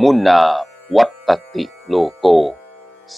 มุนาวัตติโลโก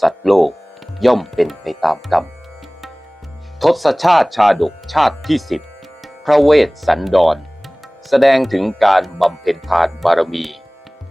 สัตว์โลกย่อมเป็นไปตามกรรม ทศชาติชาดกชาติที่สิบพระเวสสันดร แสดงถึงการบำเพ็ญทานบารมี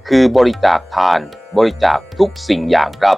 คือบริจาคทานบริจาคทุกสิ่งอย่างครับ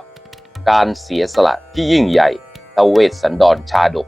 การเสียสละที่ยิ่งใหญ่ตะเวสสันดรชาดก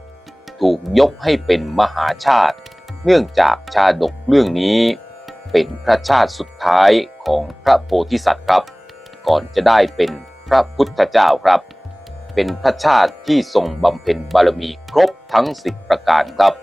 ถูกยกให้เป็นมหาชาติ เนื่องจากชาดกเรื่องนี้ เป็นพระชาติสุดท้ายของพระโพธิสัตว์ครับ ก่อนจะได้เป็นพระพุทธเจ้าครับ เป็นพระชาติที่ทรงบำเพ็ญบารมีครบทั้งสิบประการครับ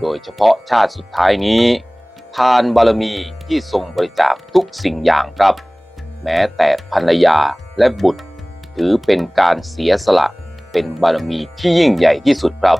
โดยเฉพาะชาติสุดท้ายนี้ ทานบารมีที่ทรงบริจาคทุกสิ่งอย่างครับ แม้แต่ภรรยาและบุตร ถือเป็นการเสียสละเป็นบารมีที่ยิ่งใหญ่ที่สุดครับ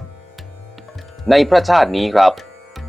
ในพระชาตินี้ครับ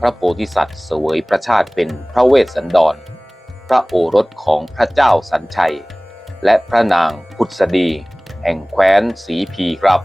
ระโพธิสัตว์เสวยพระชาติเป็นพระเวสสันดร พระโอรสของพระเจ้าสัญชัย และพระนางพุทธดี แห่งแคว้นสีพีครับ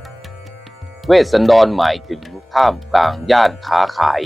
เวสสันดรหมายถึงท่ามกลางย่านค้าขาย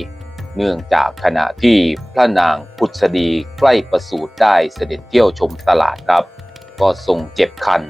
เนื่องจากขณะที่พระนางพุทธดีใกล้ประสูติได้เสด็จเที่ยวชมตลาดครับ ก็ทรงเจ็บคัน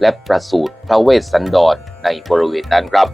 และประสูติพระเวสสันดรในบริเวณนั้นครับ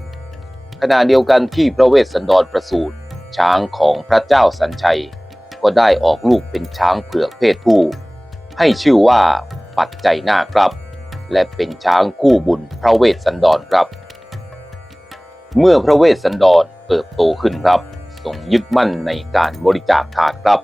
ขณะเดียวกันที่พระเวสสันดรประสูติ ช้างของพระเจ้าสัญชัย ก็ได้ออกลูกเป็นช้างเผือกเพศผู้ ให้ชื่อว่าปัจจัยนาคครับ และเป็นช้างคู่บุญพระเวสสันดรครับ เมื่อพระเวสสันดรเติบโตขึ้นครับทรงยึดมั่นในการบริจาคทานครับ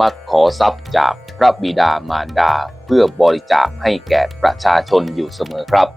มักขอทรัพย์จากพระบิดามารดาเพื่อบริจาคให้แก่ประชาชนอยู่เสมอครับ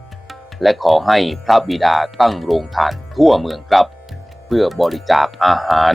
และขอให้พระบิดาตั้งโรงทานทั่วเมืองครับ เพื่อบริจาคอาหาร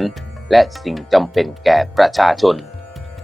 และสิ่งจำเป็นแก่ประชาชน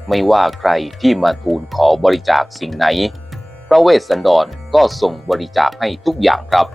ไม่ว่าใครที่มาทูลขอบริจาคสิ่งไหน พระเวสสันดรก็ส่งบริจาคให้ทุกอย่างครับ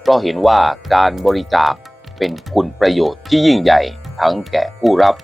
เพราะเห็นว่าการบริจาคเป็นคุณประโยชน์ที่ยิ่งใหญ่ทั้งแก่ผู้รับ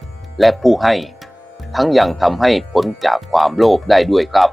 และผู้ให้ ทั้งยังทำให้พ้นจากความโลภได้ด้วยครับ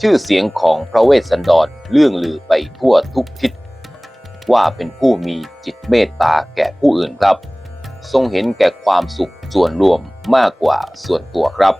ชื่อเสียงของพระเวสสันดรเลื่องลือไปทั่วทุกทิศ ว่าเป็นผู้มีจิตเมตตาแก่ผู้อื่นครับ ทรงเห็นแก่ความสุขส่วนรวมมากกว่าส่วนตัวครับ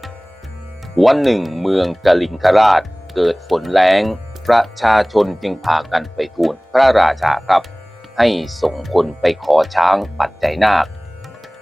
วันหนึ่งเมืองกลิงคราชเกิดฝนแล้ง ประชาชนจึงพากันไปทูลพระราชาครับ ให้ส่งคนไปขอช้างปัจจัยนาค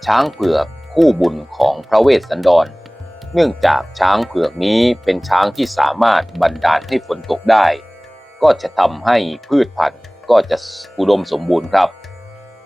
ช้างเผือกคู่บุญของพระเวสสันดร เนื่องจากช้างเผือกนี้เป็นช้างที่สามารถบันดาลให้ฝนตกได้ ก็จะทำให้พืชพันธุ์ ก็จะอุดมสมบูรณ์ครับ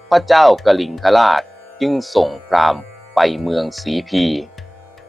พระเจ้ากลิงคราชจึงส่งพราหมณ์ไปเมืองสีพี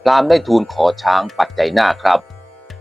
พราหมณ์ได้ทูลขอช้างปัจจัยหน้าครับ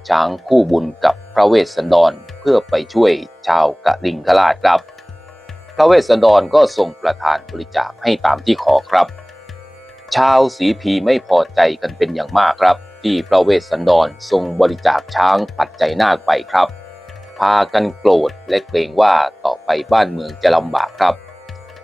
ช้างคู่บุญกับพระเวสสันดรเพื่อไปช่วยชาวกะลิงคราชครับ พระเวสสันดรก็ส่งประทานบริจาคให้ตามที่ขอครับ ชาวสีพีไม่พอใจกันเป็นอย่างมากครับ ที่พระเวสสันดรทรงบริจาคช้างปัจจัยนาคไปครับากันโกรธและเกรงว่าต่อไปบ้านเมืองจะลำบากครับ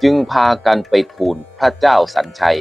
จึงพากันไปทูลพระเจ้าสัญชัย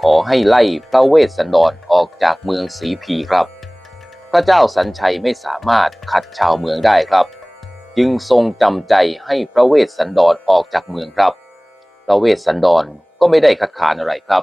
ขอให้ไล่พระเวสสันดรออกจากเมืองสีพีครับ พระเจ้าสัญชัยไม่สามารถขัดชาวเมืองได้ครับ จึงทรงจำใจให้พระเวสสันดรออกจากเมืองครับ พระเวสสันดรก็ไม่ได้คัดค้านอะไรครับ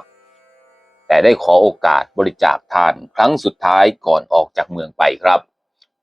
แต่ได้ขอโอกาสบริจาคทานครั้งสุดท้ายก่อนออกจากเมืองไปครับ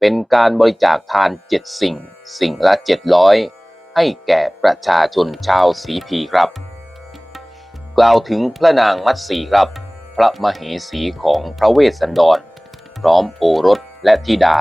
เป็นการบริจาคทานเจ็ดสิ่ง สิ่งละเจ็ดร้อยให้แก่ประชาชนชาวสีพีครับ กล่าวถึงพระนางมัตสีครับ พระมเหสีของพระเวสสันดร พร้อมโอรสและธิดา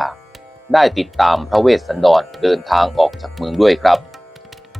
ได้ติดตามพระเวสสันดรเดินทางออกจากเมืองด้วยครับ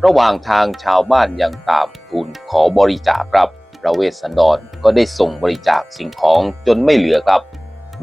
ระหว่างทางชาวบ้านยังตามทูลขอบริจาคครับ พระเวสสันดรก็ได้ส่งบริจาคสิ่งของจนไม่เหลือครับ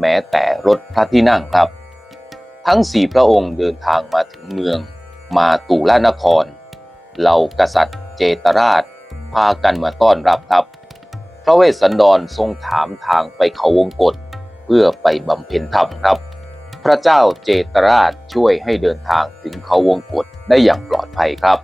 แม้แต่รถพระที่นั่งครับ ทั้งสี่พระองค์เดินทางมาถึงเมืองมาตุลานคร เหล่ากษัตริย์เจตราช พากันมาต้อนรับครับ พระเวสสันดรทรงถามทางไปเขาวงกฏเพื่อไปบำเพ็ญธรรมครับ พระเจ้าเจตราชช่วยให้เดินทางถึงเขาวงกฏได้อย่างปลอดภัยครับ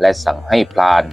และสั่งให้พลาน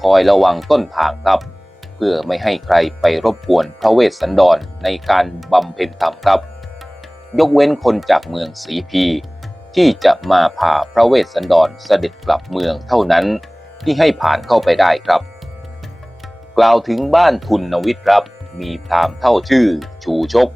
คอยระวังต้นทางครับ เพื่อไม่ให้ใครไปรบกวนพระเวสสันดรในการบำเพ็ญธรรมครับ ยกเว้นคนจากเมืองสีพี ที่จะมาพาพระเวสสันดรเสด็จกลับเมืองเท่านั้นที่ให้ผ่านเข้าไปได้ครับ กล่าวถึงบ้านทุนนวิทครับ มีพราหมณ์เท่าชื่อ ชูชก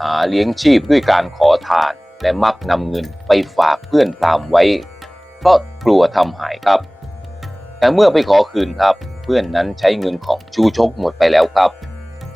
หาเลี้ยงชีพด้วยการขอทาน และมักนำเงินไปฝากเพื่อนพรามไว้ เพราะกลัวทำหายครับ แต่เมื่อไปขอคืนครับ เพื่อนนั้นใช้เงินของชูชกหมดไปแล้วครับ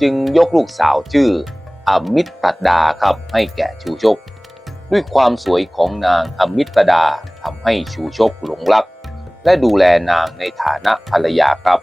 จึงยกลูกสาวชื่อ อมิตรดาครับให้แก่ชูชก ด้วยความสวยของนางอมิตรดาทำให้ชูชกหลงรัก และดูแลนางในฐานะภรรยาครับ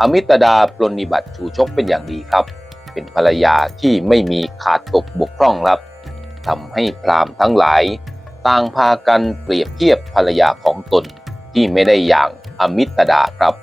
อมิตรดาปรนนิบัติชูชกเป็นอย่างดีครับ เป็นภรรยาที่ไม่มีขาดตกบกพร่องครับทำให้พราหมณ์ทั้งหลาย ต่างพากันเปรียบเทียบภรรยาของตนที่ไม่ได้อย่างอมิตรดาครับ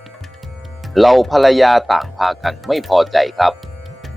เราภรรยาต่างพากันไม่พอใจครับ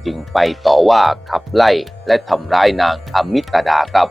จึงไปต่อว่าขับไล่และทำร้ายนางอมิตดาครับ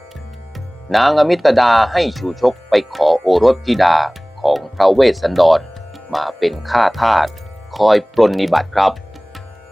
นางอมิตดาให้ชูชกไปขอโอรสธิดาของพระเวสสันดรมาเป็นข้าทาสคอยปรนนิบัติครับ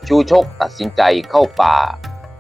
ชูชกตัดสินใจเข้าป่า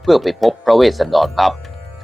เพื่อไปพบพระเวสสันดรครับ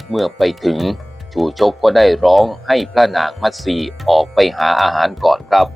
เมื่อไปถึงชูชกก็ได้ร้องให้พระนางมัตสีออกไปหาอาหารก่อนครับ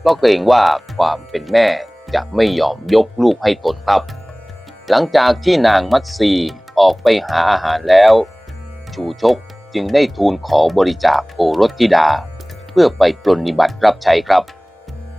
เพราะเกรงว่าความเป็นแม่จะไม่ยอมยกลูกให้ตนครับ หลังจากที่นางมัตสีออกไปหาอาหารแล้ว ชูชกจึงได้ทูลขอบริจาคโอรสธิดา เพื่อไปปลนนิบัติรับใช้ครับ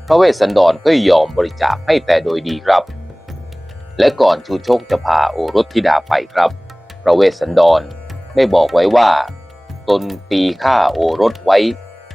พระเวสสันดรก็ยอมบริจาคให้แต่โดยดีครับ และก่อนชูชกจะพาโอรสธิดาไปครับ พระเวสสันดรได้บอกไว้ว่า ตนตีค่าโอรสไว้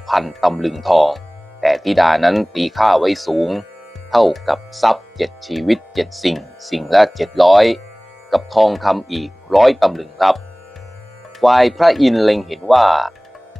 พันตำลึงทอง แต่ธิดานั้นตีค่าไว้สูง เท่ากับทรัพย์เจ็ดชีวิตเจ็ดสิ่ง สิ่งละเจ็ดร้อยกับทองคำอีกร้อยตำลึงครับฝ่ายพระอินทร์เล็งเห็นว่า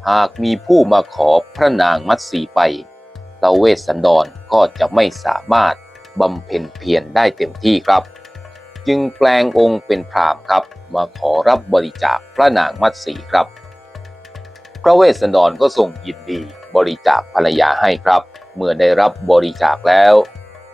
หากมีผู้มาขอพระนางมัตสีไปพระเวสสันดรก็จะไม่สามารถบำเพ็ญเพียรได้เต็มที่ครับ จึงแปลงองค์เป็นพรามครับ มาขอรับบริจาคพระนางมัตสีครับ พระเวสสันดรก็ทรงยินดีบริจาคภรรยาให้ครับ เมื่อได้รับบริจาคแล้ว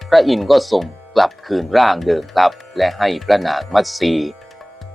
พระอินทร์ก็ทรงกลับคืนร่างเดิมครับ และให้พระนางมัตสี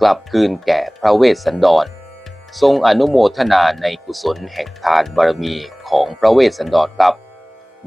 กลับคืนแก่พระเวสสันดร ทรงอนุโมทนาในกุศลแห่งทานบารมีของพระเวสสันดรครับ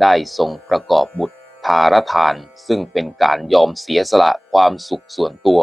ได้ทรงประกอบบุตรทารทาน ซึ่งเป็นการยอมเสียสละความสุขส่วนตัว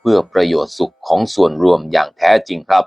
เพื่อประโยชน์สุขของส่วนรวมอย่างแท้จริงครับ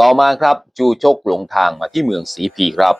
ต่อมาครับจูชกหลงทางมาที่เมืองสีพีครับ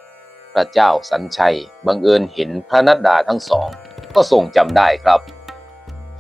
พระเจ้าสัญชัยบังเอิญเห็นพระนัดดาทั้งสอง ก็ทรงจำได้ครับ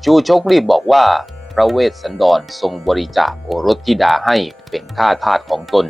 ชูชกรีบบอกว่า พระเวสสันดรทรงบริจาคโอรสธิดาให้เป็นข้าทาสของตน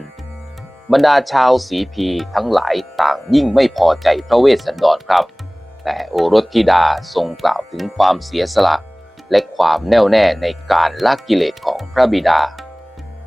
บรรดาชาวสีพีทั้งหลายต่างยิ่งไม่พอใจพระเวสสันดรครับ แต่โอรสธิดาทรงกล่าวถึงความเสียสละและความแน่วแน่ในการละกิเลสของพระบิดา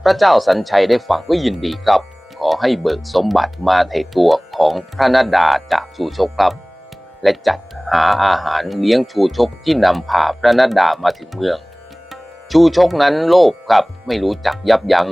พระเจ้าสัญชัยได้ฟังก็ยินดีครับ ขอให้เบิกสมบัติมาไถ่ตัวของพระนาดาจากชูชกครับ และจัดหาอาหารเลี้ยงชูชกที่นำพาพระนาดามาถึงเมือง ชูชกนั้นโลภครับไม่รู้จักยับยัง้ง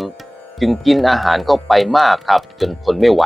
จึงกินอาหารเข้าไปมากครับ จนทนไม่ไหว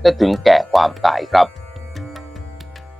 และถึงแก่ความตายครับ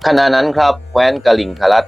ขณะนั้นครับแคว้นกลิงคลัต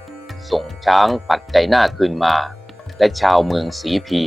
ส่งช้างปัดใจหน้าคืนมา และชาวเมืองสีพี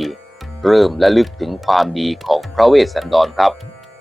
เริ่มระลึกถึงความดีของพระเวสสันดรครับ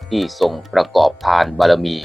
ที่ทรงประกอบทานบารมี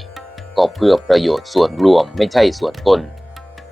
ก็เพื่อประโยชน์ส่วนรวมไม่ใช่ส่วนตน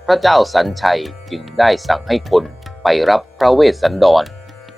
พระเจ้าสัญชัยจึงได้สั่งให้คนไปรับพระเวสสันดร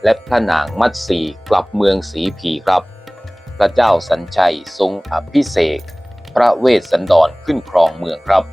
และพระนางมัตสีกลับเมืองสีพีครับ พระเจ้าสัญชัยทรงอภิเษกพระเวสสันดรขึ้นครองเมืองครับ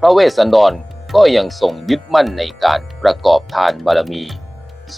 พระเวสสันดรก็ยังทรงยึดมั่นในการประกอบทานบารมี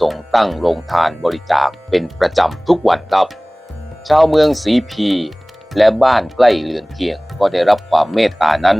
ทรงตั้งโรงทานบริจาคเป็นประจำทุกวันครับ ชาวเมืองสีพี และบ้านใกล้เรือนเคียงก็ได้รับความเมตตานั้น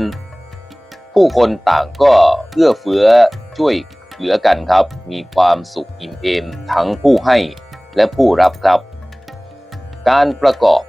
ผู้คนต่างก็เอื้อเฟื้อช่วยเหลือกันครับ มีความสุขอิ่มเอมทั้งผู้ให้และผู้รับครับ การประกอบ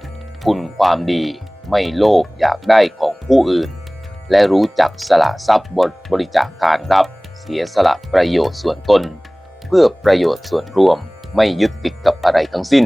คุณความดีไม่โลภอยากได้ของผู้อื่น และรู้จักสละทรัพย์บริจาคทานครับ เสียสละประโยชน์ส่วนตน เพื่อประโยชน์ส่วนรวมไม่ยึดติดกับอะไรทั้งสิ้น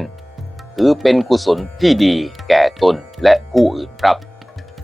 ถือเป็นกุศลที่ดีแก่ตนและผู้อื่นครับ